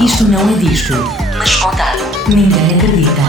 Isto não é disto, mas contado. Ninguém acredita.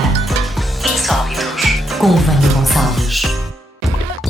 Insólitos. Com Vânia Gonçalves.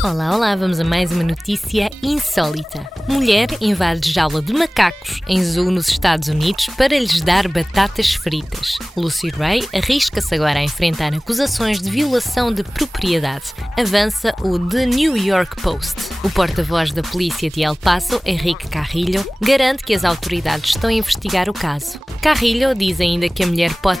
Olá, olá, vamos a mais uma notícia insólita. Mulher invade jaula de macacos em zoo nos Estados Unidos para lhes dar batatas fritas. Lucy Ray arrisca-se agora a enfrentar acusações de violação de propriedade. Avança o The New York Post. O porta-voz da polícia de El Paso, Henrique Carrillo, garante que as autoridades estão a investigar o caso. Carrillo diz ainda que a mulher pode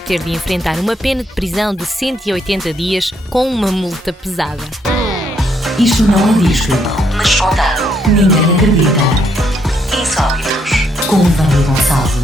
ter de enfrentar uma pena de prisão de 180 dias com uma multa pesada. Isto não é disto, mas contado. Ninguém acredita. Insólitos. Com Vânia Gonçalves.